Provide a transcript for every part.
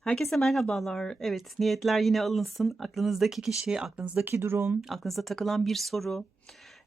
Herkese merhabalar. Evet, niyetler yine alınsın. Aklınızdaki kişi, aklınızdaki durum, aklınıza takılan bir soru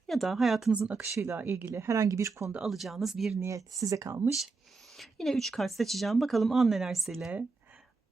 ya da hayatınızın akışıyla ilgili herhangi bir konuda alacağınız bir niyet size kalmış. Yine 3 kart seçeceğim. Bakalım an enerjisiyle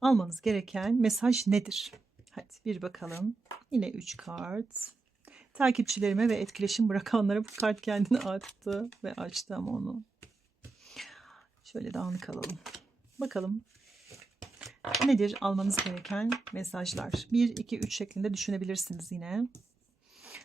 almanız gereken mesaj nedir? Hadi bir bakalım. Yine 3 kart. Takipçilerime ve etkileşim bırakanlara bu kart kendini attı ve açtı ama onu. Şöyle dağınık alalım. Bakalım Nedir almanız gereken mesajlar? 1, 2, 3 şeklinde düşünebilirsiniz yine.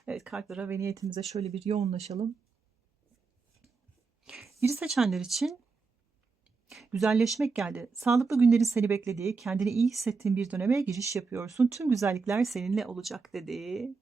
Evet kartlara ve niyetimize şöyle bir yoğunlaşalım. Biri seçenler için güzelleşmek geldi. Sağlıklı günlerin seni beklediği, kendini iyi hissettiğin bir döneme giriş yapıyorsun. Tüm güzellikler seninle olacak dedi.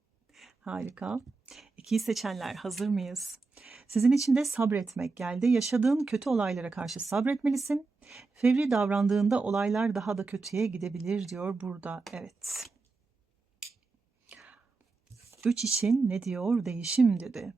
Harika. İkiyi seçenler hazır mıyız? Sizin için de sabretmek geldi. Yaşadığın kötü olaylara karşı sabretmelisin. Fevri davrandığında olaylar daha da kötüye gidebilir diyor burada. Evet. Üç için ne diyor? Değişim dedi.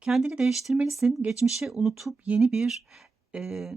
Kendini değiştirmelisin. Geçmişi unutup yeni bir e,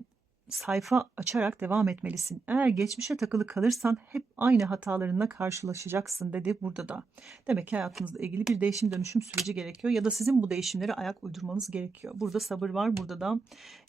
sayfa açarak devam etmelisin. Eğer geçmişe takılı kalırsan hep aynı hatalarınla karşılaşacaksın dedi burada da. Demek ki hayatınızla ilgili bir değişim dönüşüm süreci gerekiyor ya da sizin bu değişimlere ayak uydurmanız gerekiyor. Burada sabır var, burada da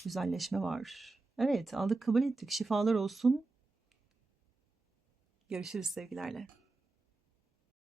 güzelleşme var. Evet, aldık kabul ettik. Şifalar olsun. Görüşürüz sevgilerle.